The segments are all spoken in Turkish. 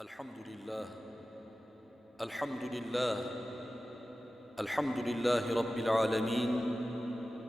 الحمد لله الحمد لله الحمد لله رب العالمين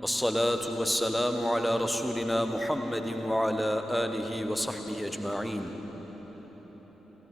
والصلاة والسلام على رسولنا محمد وعلى آله وصحبه أجمعين.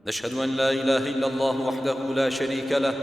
نشهد أن لا إله إلا الله وحده لا شريك له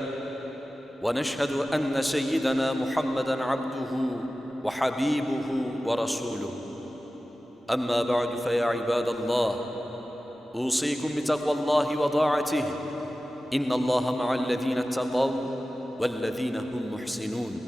ونشهد أن سيدنا محمدا عبده وحبيبه ورسوله. أما بعد فيا عباد الله أوصيكم بتقوى الله وطاعته. إن الله مع الذين اتقوا والذين هم محسنون.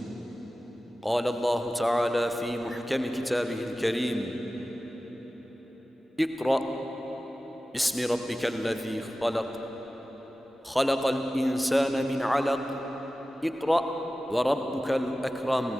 قال الله تعالى في محكم كتابه الكريم اقرأ باسم ربك الذي خلق. خلق الإنسان من علق. اقرأ وربك الأكرم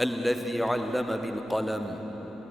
الذي علم بالقلم.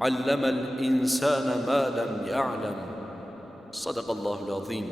علم الإنسان ما لم يعلم. صدق الله العظيم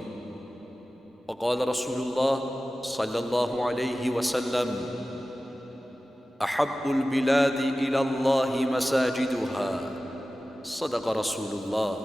وقال رسول الله صلى الله عليه وسلم احب البلاد الى الله مساجدها صدق رسول الله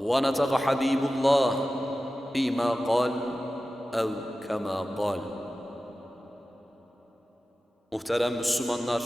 ونطق حبيب الله فيما قال او كما قال Muhterem Müslümanlar,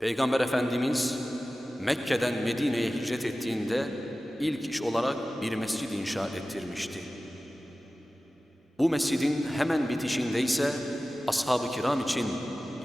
Peygamber Efendimiz Mekke'den Medine'ye hicret ettiğinde ilk iş olarak bir mescid inşa ettirmişti. Bu mescidin hemen bitişinde ise ashab-ı kiram için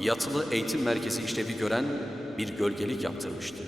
yatılı eğitim merkezi işlevi gören bir gölgelik yaptırmıştı.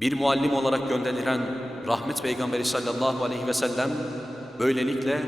Bir muallim olarak gönderilen rahmet peygamberi sallallahu aleyhi ve sellem böylelikle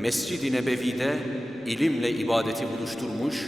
Mescid-i Nebevi'de ilimle ibadeti buluşturmuş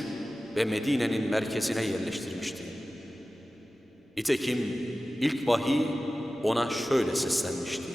ve Medine'nin merkezine yerleştirmişti. Nitekim ilk vahiy ona şöyle seslenmişti.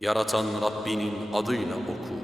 Yaratan Rabbinin adıyla oku.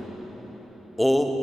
O,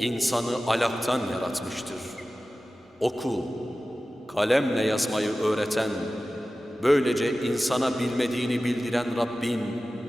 insanı alaktan yaratmıştır. Oku, kalemle yazmayı öğreten, böylece insana bilmediğini bildiren Rabbin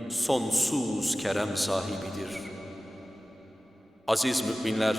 sonsuz kerem sahibidir. Aziz müminler,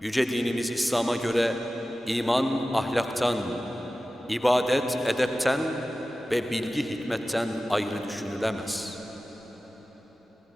yüce dinimiz İslam'a göre iman ahlaktan, ibadet edepten ve bilgi hikmetten ayrı düşünülemez.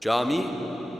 Cami,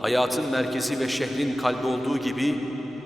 hayatın merkezi ve şehrin kalbi olduğu gibi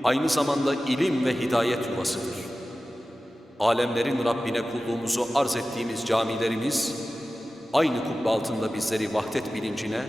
aynı zamanda ilim ve hidayet yuvasıdır. Alemlerin Rabbine kulluğumuzu arz ettiğimiz camilerimiz, aynı kubbe altında bizleri vahdet bilincine,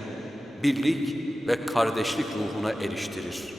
birlik ve kardeşlik ruhuna eriştirir.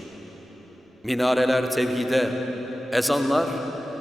Minareler tevhide, ezanlar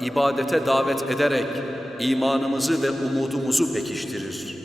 ibadete davet ederek imanımızı ve umudumuzu pekiştirir.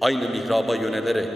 Aynı mihraba yönelerek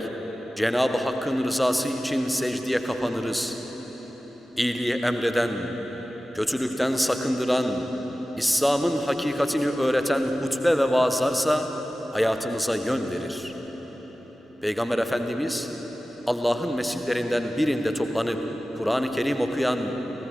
Cenab-ı Hakk'ın rızası için secdeye kapanırız. İyiliği emreden, kötülükten sakındıran, İslam'ın hakikatini öğreten hutbe ve vaazlarsa hayatımıza yön verir. Peygamber Efendimiz Allah'ın mescitlerinden birinde toplanıp Kur'an-ı Kerim okuyan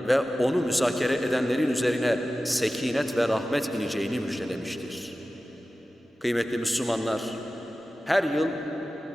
ve onu müzakere edenlerin üzerine sekinet ve rahmet ineceğini müjdelemiştir. Kıymetli Müslümanlar, her yıl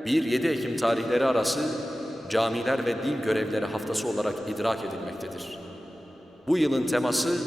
1-7 Ekim tarihleri arası camiler ve din görevleri haftası olarak idrak edilmektedir. Bu yılın teması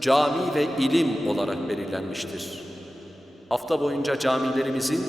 cami ve ilim olarak belirlenmiştir. Hafta boyunca camilerimizin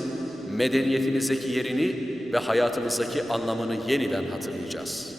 medeniyetimizdeki yerini ve hayatımızdaki anlamını yeniden hatırlayacağız.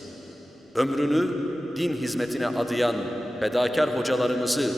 Ömrünü din hizmetine adayan fedakar hocalarımızı,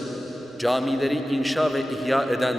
camileri inşa ve ihya eden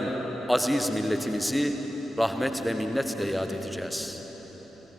aziz milletimizi rahmet ve minnetle yad edeceğiz.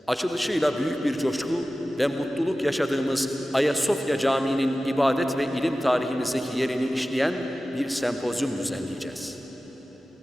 Açılışıyla büyük bir coşku ve mutluluk yaşadığımız Ayasofya Camii'nin ibadet ve ilim tarihimizdeki yerini işleyen bir sempozyum düzenleyeceğiz.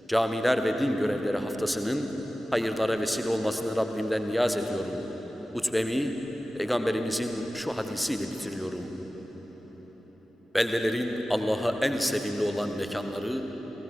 Camiler ve din görevleri haftasının hayırlara vesile olmasını Rabbimden niyaz ediyorum. Hutbemi Peygamberimizin şu hadisiyle bitiriyorum. Beldelerin Allah'a en sevimli olan mekanları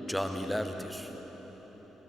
camilerdir.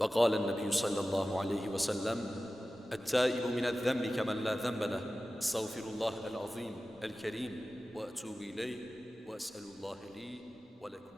Ve kâlen nebiyyü sallallahu aleyhi ve sellem التائب من الذنب كمن لا ذنب له استغفر الله العظيم الكريم واتوب اليه واسال الله لي ولكم